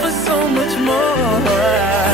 for so much more. Uh,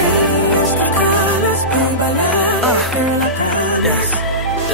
yeah.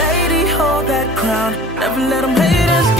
Lady, hold that crown. Never let them hate us.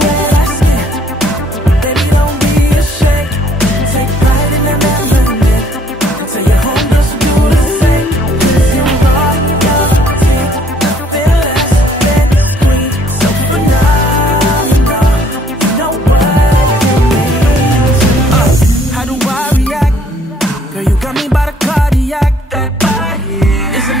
Got me by the cardiac. That body is an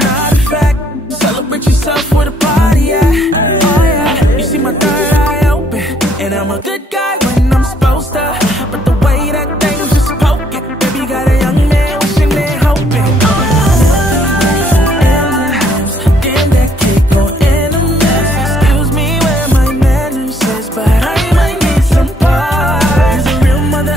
fact? Celebrate yourself with a party. Yeah. Oh, yeah. You see my third eye open, and I'm a good guy.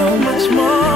so much more.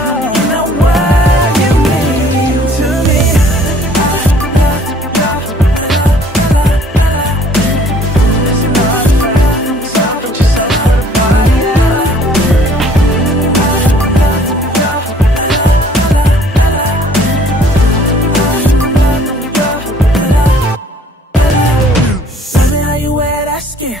Yeah.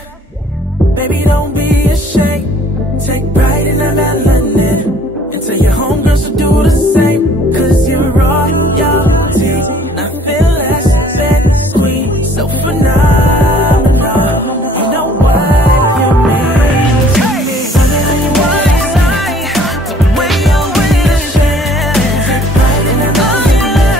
Baby, don't be ashamed. Take pride in la la.